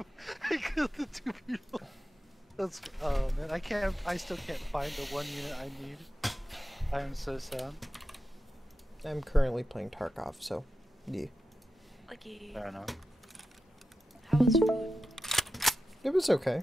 two. I killed the two people. That's oh man, I can't. I still can't find the one unit I need. I am so sad. I'm currently playing Tarkov, so yeah. Lucky. Fair enough. How was food? It was okay.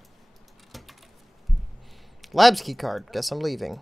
Labs key card. Guess I'm leaving.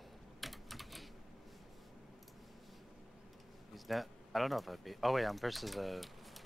He's dead. I don't know if I'd be. Oh wait, I'm versus a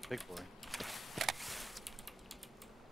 big boy.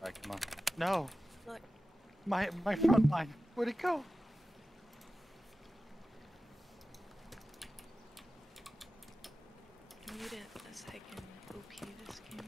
Alright, come on. No. Look. My my front line. Where'd it go? Need it as I can OP this game.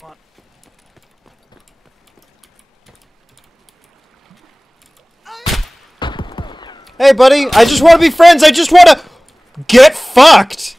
Come on. Hey, buddy. I just want to be friends. I just want to get fucked.